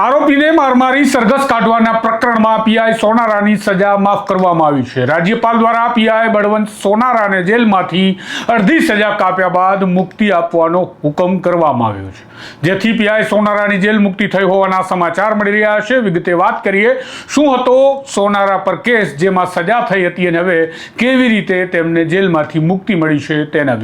આરોપીને મારમારી સરઘસ કાઢવાના પ્રકરણમાં પીઆઈ સોનારાની સજા માફ કરવામાં આવી છે. રાજ્યપાલ દ્વારા પીઆઈ બળવંત સોનારાને જેલમાંથી અડધી સજા કાપ્યા બાદ મુક્તિ આપવાનો હુકમ કરવામાં આવ્યો છે. જેથી પીઆઈ સોનારાની જેલ મુક્તિ થઈ હોવાના સમાચાર મળી રહ્યા છે. વિગતે વાત કરીએ, શું હતો સોનારા પર કેસ જેમાં સજા થઈ હતી અને હવે કેવી રીતે તેમને જેલમાંથી મુક્તિ મળી છે તેના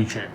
વિશે.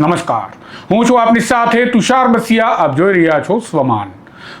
નમસ્કાર. હું છું આપની સાથે તુષાર બસિયા. આપ જોઈ રહ્યા છો સ્વમાન.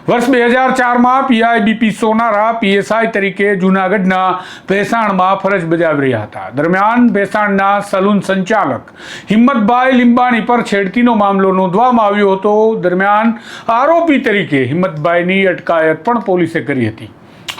વર્ષ બે હજાર ચારમાં પીઆઈબીપી સોનારા પીએસઆઈ તરીકે જૂનાગઢના ભેસાણમાં ફરજ બજાવી રહ્યા હતા. દરમિયાન ભેસાણના સલૂન સંચાલક હિંમતભાઈ લીંબાણી પર છેડતીનો મામલો નોંધવામાં આવ્યો હતો. દરમિયાન આરોપી તરીકે હિંમતભાઈની અટકાયત પણ પોલીસે કરી હતી.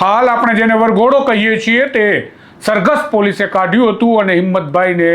હાલ આપણે જેને વરઘોડો કહીએ છીએ તે સરઘસ પોલીસે કાઢ્યું હતું અને હિંમતભાઈને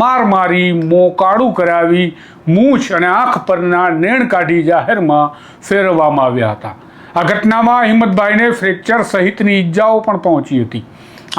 માર મારી મોં કાળું કરાવી મૂછ અને આંખ પરના નેણ કાઢી જાહેરમાં ફેરવવામાં આવ્યા હતા. આ ઘટનામાં હિંમતભાઈને ફ્રેક્ચર સહિતની ઈજાઓ પણ પહોંચી હતી.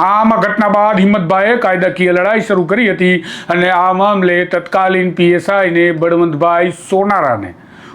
આમ ઘટના બાદ હિંમતભાઈએ કાયદાકીય લડાઈ શરૂ કરી હતી અને આ મામલે તત્કાલીન પીએસઆઈને બળવંતભાઈ સોનારાને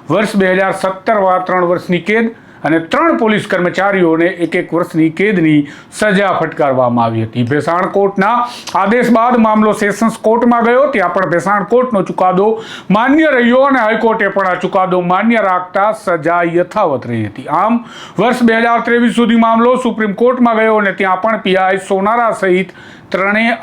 વર્ષ બે હજાર સત્તરમાં ત્રણ વર્ષની કેદ અને ત્રણ પોલીસ કર્મચારીઓને એક એક વર્ષની કેદની સજા ફટકારવામાં આવી હતી. ભેસાણ કોર્ટના આદેશ બાદ મામલો સેશન્સ કોર્ટમાં ગયો. ત્યાં પણ ભેસાણ કોર્ટનો ચુકાદો માન્ય રહ્યો અને હાઈકોર્ટે પણ આ ચુકાદો માન્ય રાખતા સજા યથાવત રહી હતી. આમ, વર્ષ બે હજાર ત્રેવીસ સુધી મામલો સુપ્રીમ કોર્ટમાં ગયો અને ત્યાં પણ પીઆઈ સોનારા સહિત ત્રણેય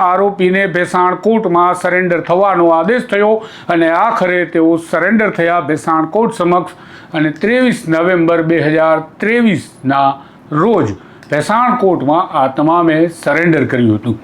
આરોપીને ભેસાણ કોર્ટમાં સરેન્ડર થવાનો આદેશ થયો અને આખરે તેઓ સરેન્ડર થયા ભેસાણ કોર્ટ સમક્ષ અને ત્રેવીસ નવેમ્બર બે હજાર ત્રેવીસના રોજ ભેસાણ કોર્ટમાં આ તમામે સરેન્ડર કર્યું હતું.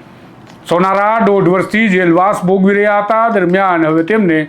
સોનારા દોઢ વર્ષથી જેલવાસ ભોગવી રહ્યા હતા. દરમિયાન હવે તેમને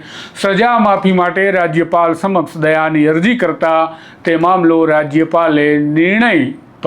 સજા માફી માટે રાજ્યપાલ સમક્ષ દયાની અરજી કરતા તે મામલો રાજ્યપાલે નિર્ણય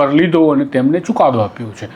પર લીધો અને તેમને ચુકાદો આપ્યો છે.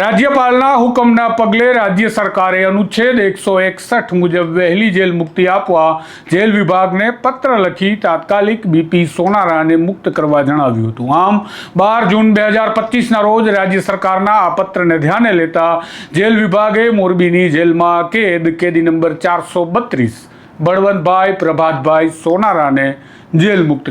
રાજ્યપાલના હુકમના પગલે રાજ્ય સરકારે અનુચ્છેદ એકસો એકસઠ મુજબ વહેલી જેલ મુક્તિ આપવા જેલ વિભાગને પત્ર લખી તાત્કાલિક બીપી સોનારાને મુક્ત કરવા જણાવ્યું હતું. આમ, બાર જૂન બે હજાર પચીસના રોજ રાજ્ય સરકારના આ પત્રને ધ્યાને લેતા જેલ વિભાગે મોરબીની જેલમાં કેદ, કેદી નંબર ચારસો બત્રીસ બળવંતભાઈ, પ્રભાતભાઈ સોનારાને જેલ મુક્ત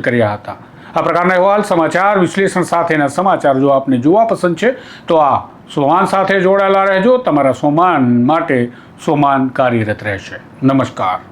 કર્યા હતા. આ પ્રકારના અહેવાલ, સમાચાર, વિશ્લેષણ સાથેના સમાચાર જો આપને જોવા પસંદ છે, તો આ સોમાન સાથે જોડાયેલા રહેજો. તમારા સોમાન માટે સોમાન કાર્યરત રહેશે. નમસ્કાર.